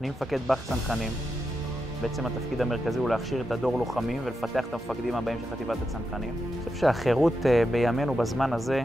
אני מפקד באח צנחנים. בעצם התפקיד המרכזי הוא להכשיר את הדור לוחמים ולפתח את המפקדים הבאים של חטיבת הצנחנים. אני חושב שהחירות אה, בימינו בזמן הזה,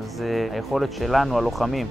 זה היכולת שלנו, הלוחמים,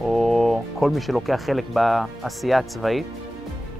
או כל מי שלוקח חלק בעשייה הצבאית,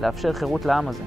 לאפשר חירות לעם הזה.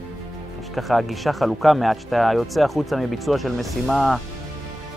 יש ככה גישה חלוקה מעט, שאתה יוצא החוצה מביצוע של משימה,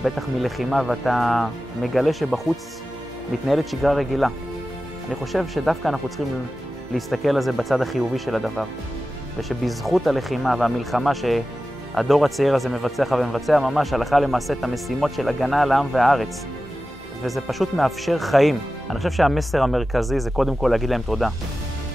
בטח מלחימה, ואתה מגלה שבחוץ מתנהלת שגרה רגילה. אני חושב שדווקא אנחנו צריכים להסתכל על זה בצד החיובי של הדבר, ושבזכות הלחימה והמלחמה שהדור הצעיר הזה מבצע ומבצע ממש הלכה למעשה את המשימות של הגנה על העם והארץ, וזה פשוט מאפשר חיים. אני חושב שהמסר המרכזי זה קודם כל להגיד להם תודה.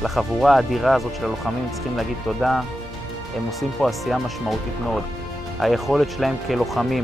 לחבורה האדירה הזאת של הלוחמים צריכים להגיד תודה, הם עושים פה עשייה משמעותית מאוד. היכולת שלהם כלוחמים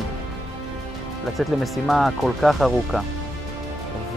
לצאת למשימה כל כך ארוכה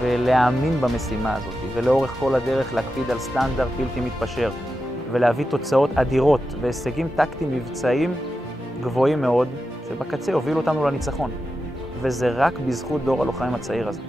ולהאמין במשימה הזאת, ולאורך כל הדרך להקפיד על סטנדרט בלתי מתפשר, ולהביא תוצאות אדירות והישגים טקטיים מבצעיים גבוהים מאוד, שבקצה יובילו אותנו לניצחון. וזה רק בזכות דור הלוחמים הצעיר הזה.